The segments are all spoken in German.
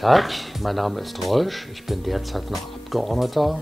Tag, mein Name ist Rolsch. Ich bin derzeit noch Abgeordneter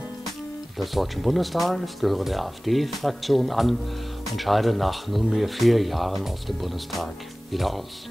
des Deutschen Bundestages, gehöre der AfD-Fraktion an und scheide nach nunmehr vier Jahren aus dem Bundestag wieder aus.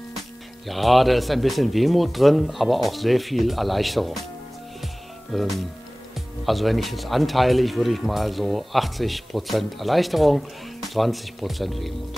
Ja, da ist ein bisschen Wehmut drin, aber auch sehr viel Erleichterung. Ähm, also wenn ich es anteilig, würde ich mal so 80% Erleichterung, 20% Wehmut.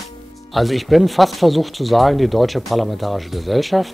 Also ich bin fast versucht zu sagen, die Deutsche Parlamentarische Gesellschaft,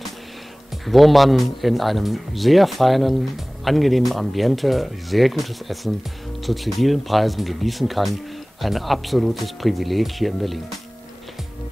wo man in einem sehr feinen, angenehmen Ambiente sehr gutes Essen zu zivilen Preisen genießen kann, ein absolutes Privileg hier in Berlin.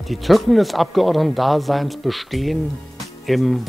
Die Tücken des Abgeordnetendaseins bestehen im,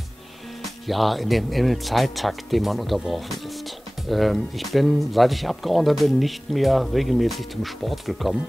ja, in, dem, in dem Zeittakt, dem man unterworfen ist. Ähm, ich bin, seit ich Abgeordneter bin, nicht mehr regelmäßig zum Sport gekommen.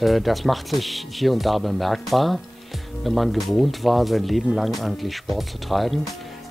Äh, das macht sich hier und da bemerkbar, wenn man gewohnt war, sein Leben lang eigentlich Sport zu treiben.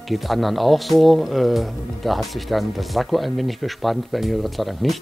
Geht anderen auch so. Äh, da hat sich dann das Sakko ein wenig bespannt, bei mir Gott sei Dank nicht.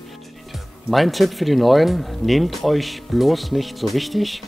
Mein Tipp für die Neuen, nehmt euch bloß nicht so wichtig.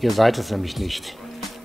Ihr seid es nämlich nicht.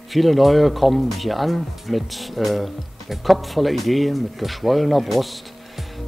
Viele Neue kommen hier an mit äh, dem Kopf voller Ideen, mit geschwollener Brust,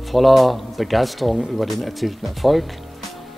voller Begeisterung über den erzielten Erfolg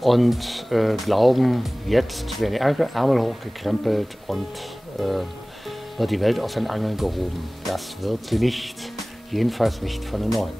und äh, glauben, jetzt werden die Ärmel hochgekrempelt und äh, wird die Welt aus den Angeln gehoben. Das wird sie nicht, jedenfalls nicht von den Neuen.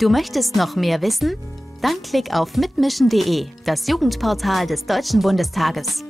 Du möchtest noch mehr wissen? Dann klick auf mitmischen.de, das Jugendportal des Deutschen Bundestages.